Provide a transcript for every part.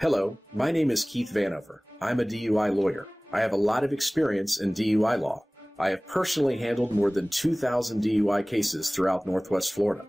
Hello, my name is Keith Vanover. I'm a DUI lawyer. I have a lot of experience in DUI law. I have personally handled more than 2,000 DUI cases throughout Northwest Florida.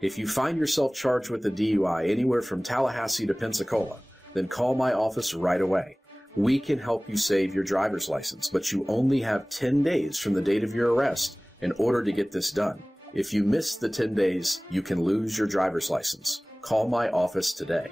If you find yourself charged with a DUI anywhere from Tallahassee to Pensacola, then call my office right away. We can help you save your driver's license, but you only have 10 days from the date of your arrest in order to get this done. If you miss the 10 days, you can lose your driver's license. Call my office today.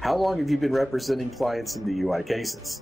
How long have you been representing clients in DUI cases?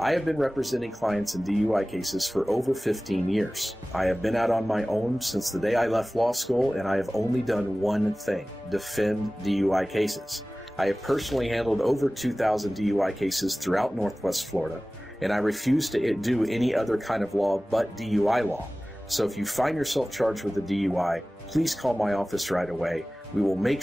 I have been representing clients in DUI cases for over 15 years. I have been out on my own since the day I left law school, and I have only done one thing defend DUI cases. I have personally handled over 2,000 DUI cases throughout Northwest Florida, and I refuse to do any other kind of law but DUI law. So if you find yourself charged with a DUI, please call my office right away. We will make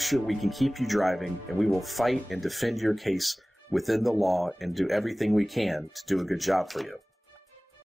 sure we can keep you driving and we will fight and defend your case within the law and do everything we can to do a good job for you.